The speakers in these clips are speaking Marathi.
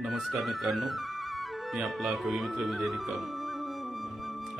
नमस्कार मित्रांनो. मी आपला कविमित्र विजय निकम.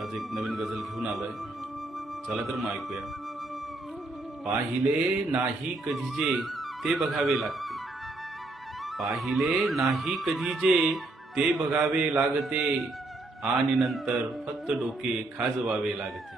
आज एक नवीन गझल घेऊन आलोय. चला तर मग ऐकूया. पाहिले नाही कधी जे ते बघावे लागते. पाहिले नाही कधी जे ते बघावे लागते. आणि नंतर फक्त डोके खाजवावे लागते.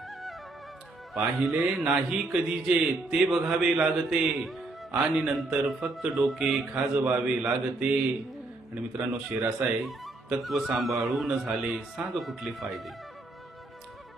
पाहिले नाही कधी जे ते बघावे लागते. आणि नंतर फक्त डोके खाजवावे लागते. आणि मित्रांनो शेर आहे तत्व सांभाळून झाले सांग कुठले फायदे?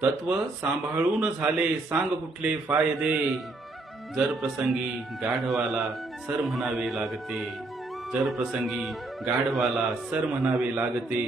तत्व सांभाळून झाले सांग कुठले फायदे? जर प्रसंगी गाढवाला सर म्हणावे लागते जर प्रसंगी गाढवाला सर म्हणावे लागते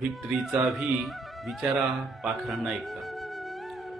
व्हिक्टरीचा व्ही विचारा पाखरांना एकदा.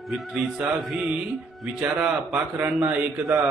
व्हिक्टरीचा व्ही विचारा पाखरांना एकदा.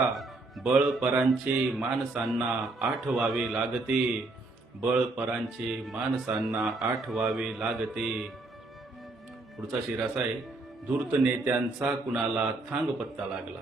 बळपरांचे माणसांना आठवावे लागते. बळपरांचे माणसांना आठवावे लागते. पुढचा शेर असा आहे धूर्त नेत्यांचा कुणाला थांग पत्ता लागला?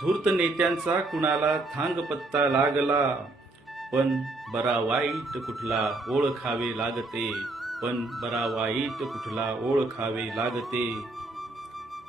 धूर्त नेत्यांचा कुणाला थांग पत्ता लागला? पण बरा वाईट कुठला ओळखावे लागते? पण बरा वाईट कुठला ओळखावे लागते?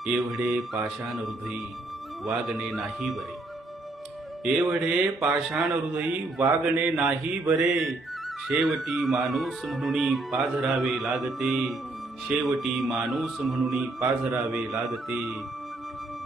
एवढे पाषाण हृदयी वागणे नाही बरे. एवढे पाषाण हृदयी वागणे नाही बरे. शेवटी माणूस म्हणून पाझरावे लागते. शेवटी माणूस म्हणून पाझरावे लागते.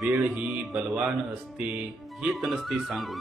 वेळ ही बलवान असते येत नसते सांगून.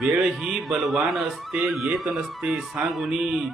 वेळ ही बलवान असते येत नसते सांगुनी.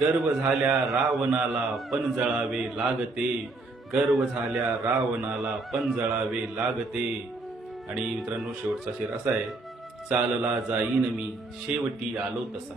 गर्व झाल्या रावणाला पण जळावे लागते. गर्व झाल्या रावणाला पण जळावे लागते. आणि मित्रांनो शेवटचा शेर असा आहे चालला जाईन मी शेवटी आलो तसा.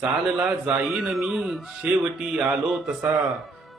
चालला जाईन मी शेवटी आलो तसा.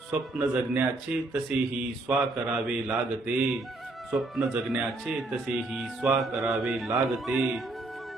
स्वप्न जगण्याचे तसेही स्वा करावे लागते. स्वप्न जगण्याचे तसेही स्वा करावे लागते.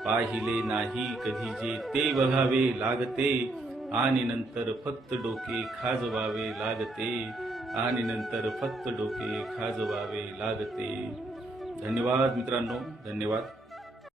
पाहिले नाही कधी जे ते बघावे लागते. आणि नंतर फक्त डोके खाजवावे लागते. आणि नंतर फक्त डोके खाजवावे लागते. धन्यवाद मित्रांनो धन्यवाद.